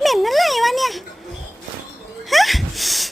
เหม็นอะไรวะเนี่ย ฮะ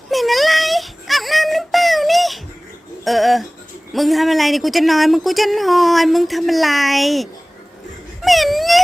เหม็นอะไรอาบน้ำหรือเปล่านี่ เออเออมึงทำอะไรดิกูจะนอน มึงกูจะนอน มึงทำอะไร เหม็นไง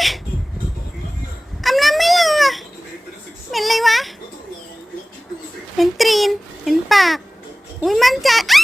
อาบน้ำไม่รออะเหม็นอะไรวะ เหม็นตรีน เหม็นปาก อุ้ยมั่นใจอ้า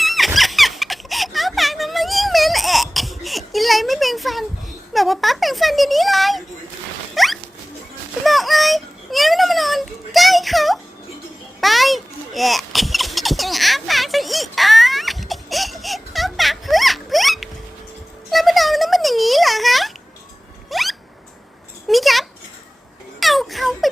เอาปากทำไมยิ่งเหม็นเอะกินอะไรไม่แปรงฟัน แบบว่าป้าแปรงฟันเดี๋ยวนี้เลย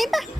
เ